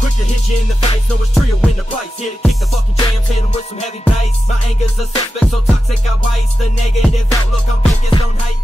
Quick to hit you in the face, know it's trio in the place. Here to kick the fucking jams, hit 'em with some heavy bass. My anger's a suspect, so toxic I waste. The negative outlook, I'm focused on hate.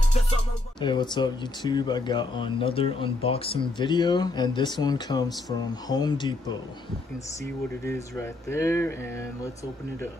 Hey, what's up YouTube? I got another unboxing video and this one comes from Home Depot. You can see what it is right there and let's open it up.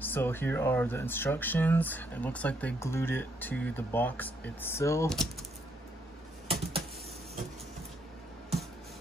So here are the instructions. It looks like they glued it to the box itself.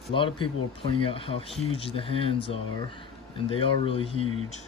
A lot of people are pointing out how huge the hands are and they are really huge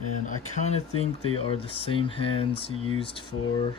and I kind of think they are the same hands used for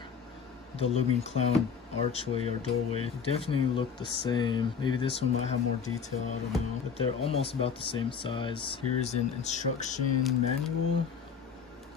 the Looming Clown archway or doorway. they Definitely look the same. Maybe this one might have more detail, I don't know. But they're almost about the same size. Here's an instruction manual.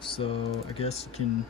So I guess you can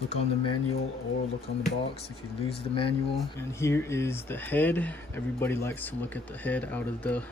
look on the manual or look on the box if you lose the manual. And here is the head. Everybody likes to look at the head out of the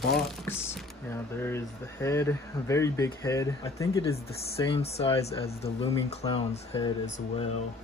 box. Yeah, there is the head, a very big head. I think it is the same size as the Looming Clown's head as well.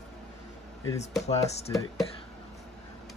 It is plastic.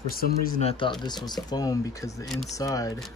For some reason I thought this was foam because the inside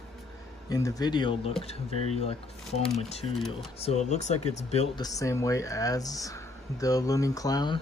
in the video looked very like foam material. So it looks like it's built the same way as the Looming Clown.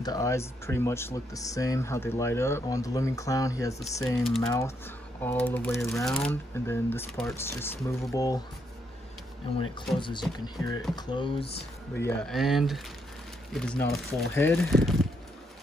The eyes pretty much look the same, how they light up. On the Looming Clown, he has the same mouth all the way around and then this part's just movable. And when it closes you can hear it close. But yeah and it is not a full head.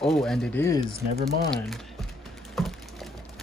Oh and it is. Never mind.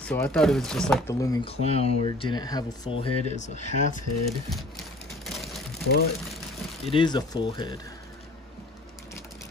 So i thought it was just like the looming clown where it didn't have a full head it's a half head. But it is a full head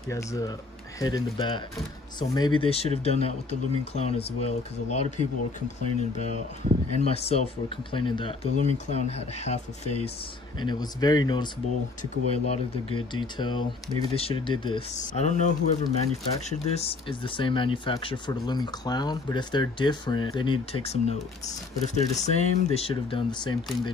he has a head in the back so maybe they should have done that with the Looming Clown as well because a lot of people were complaining about, and myself were complaining that the Looming Clown had half a face and it was very noticeable, took away a lot of the good detail. Maybe they should have did this. I don't know whoever manufactured this is the same manufacturer for the Looming Clown, but if they're different, they need to take some notes. But if they're the same, they should have done the same thing they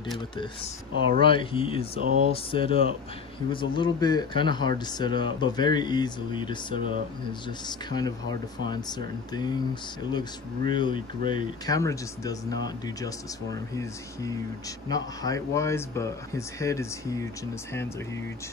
did with this. All right, he is all set up. He was a little bit kind of hard to set up, but very easily to set up. It's just kind of hard to find certain things. It looks really great. Camera just does not do justice for him. He's huge. Not height-wise, but his head is huge and his hands are huge.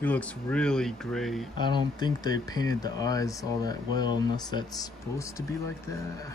He looks really great. I don't think they painted the eyes all that well unless that's supposed to be like that.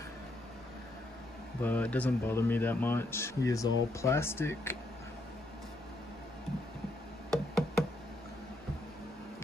But it doesn't bother me that much. He is all plastic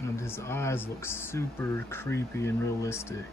and his eyes look super creepy and realistic.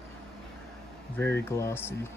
Very glossy.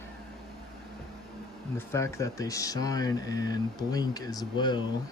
And the fact that they shine and blink as well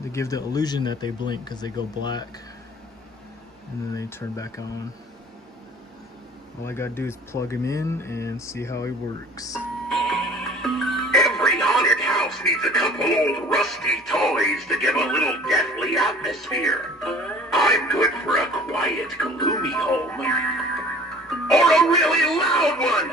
they give the illusion that they blink because they go black and then they turn back on. All I gotta do is plug him in and see how he works. Every haunted house needs a couple old rusty toys to give a little deathly atmosphere. I'm good for a quiet, gloomy home. Or a really loud one!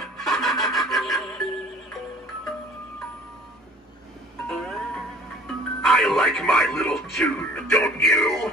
I like my little tune, don't you?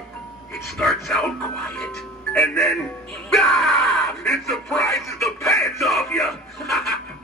It starts out quiet, and then, ah, it surprises the pants off you.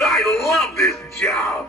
I love this job.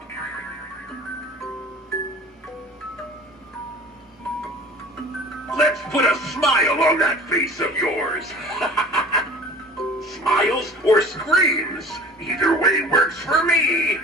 Let's put a smile on that face of yours. Smiles or screams, either way works for me.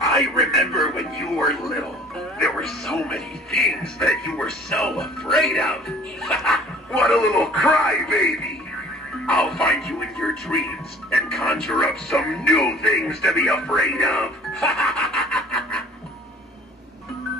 I remember when you were little. There were so many things that you were so afraid of. what a little crybaby. I'll find you in your dreams and conjure up some new things to be afraid of.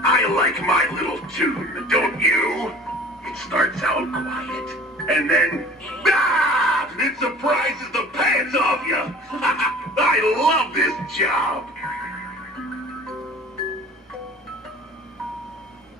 I like my little tune, don't you? It starts out quiet, and then, ah, it surprises the pants off you. I love this job.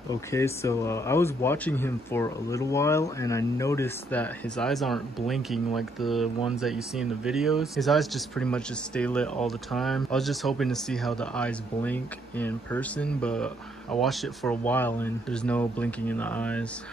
Okay, so uh, I was watching him for a little while and I noticed that his eyes aren't blinking like the ones that you see in the videos. His eyes just pretty much just stay lit all the time. I was just hoping to see how the eyes blink in person, but I watched it for a while and there's no blinking in the eyes.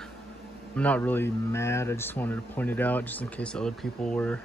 I'm not really mad, I just wanted to point it out just in case other people were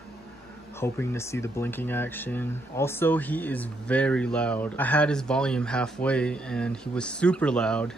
hoping to see the blinking action. Also, he is very loud. I had his volume halfway and he was super loud.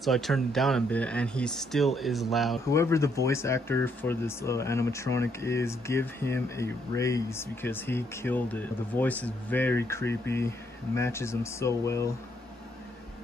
So I turned it down a bit and he still is loud. Whoever the voice actor for this uh, animatronic is, give him a raise because he killed it. The voice is very creepy, matches him so well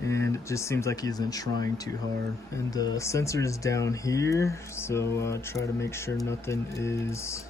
and it just seems like he isn't trying too hard. And the sensor is down here, so uh, try to make sure nothing is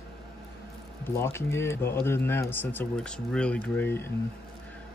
blocking it. But other than that, the sensor works really great and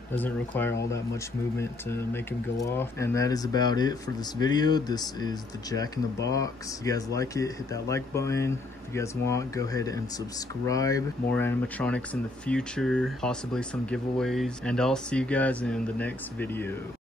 doesn't require all that much movement to make him go off. And that is about it for this video. This is the Jack in the Box. If you guys like it, hit that like button. If you guys want, go ahead and subscribe. More animatronics in the future, possibly some giveaways. And I'll see you guys in the next video.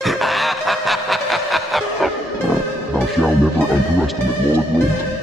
Thou shalt never underestimate Lord Roman.